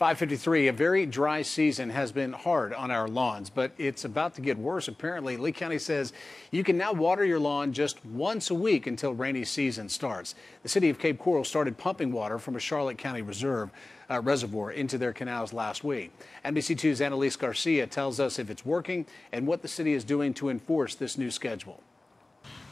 553, a very dry season has been hard on our lawns, but it's about to get worse. Apparently, Lee County says you can now water your lawn just once a week until rainy season starts. The city of Cape Coral started pumping water from a Charlotte County reserve uh, reservoir into their canals last week. NBC2's Annalise Garcia tells us if it's working and what the city is doing to enforce this new schedule.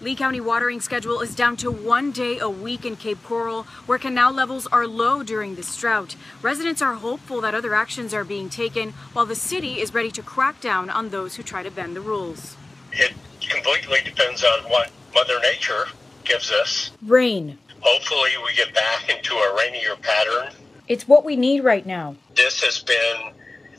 Lee County watering schedule is down to one day a week in Cape Coral, where canal levels are low during this drought. Residents are hopeful that other actions are being taken, while the city is ready to crack down on those who try to bend the rules. It completely depends on what Mother Nature gives us. Rain. Hopefully, we get back into a rainier pattern. It's what we need right now. This has been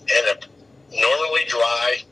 in a normally dry,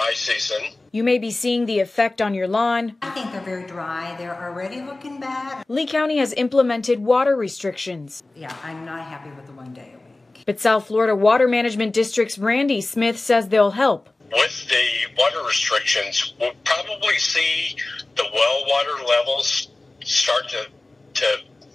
dry season. You may be seeing the effect on your lawn. I think they're very dry. They're already looking bad. Lee County has implemented water restrictions. Yeah, I'm not happy with the one day a week. But South Florida Water Management District's Randy Smith says they'll help. With the water restrictions, we'll probably see the well water levels start to, to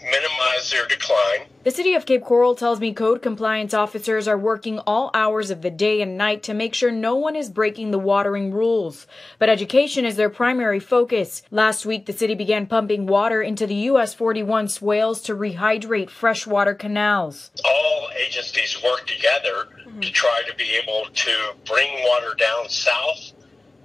minimize their decline. The city of Cape Coral tells me code compliance officers are working all hours of the day and night to make sure no one is breaking the watering rules. But education is their primary focus. Last week, the city began pumping water into the US 41 swales to rehydrate freshwater canals. All agencies work together mm-hmm. to try to be able to bring water down south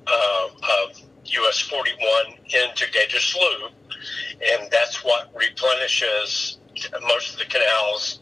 uh, of US 41 into Gator Slough and that's what replenishes most of the canals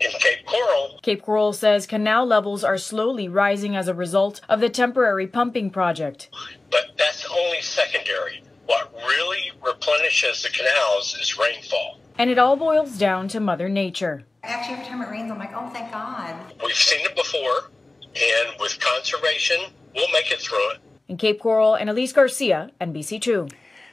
in Cape Coral. Cape Coral says canal levels are slowly rising as a result of the temporary pumping project. But that's only secondary. What really replenishes the canals is rainfall. And it all boils down to Mother Nature. Actually, every time it rains, I'm like, oh, thank God. We've seen it before, and with conservation, we'll make it through it. In Cape Coral, Annalise Garcia, NBC2.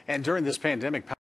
And during this pandemic,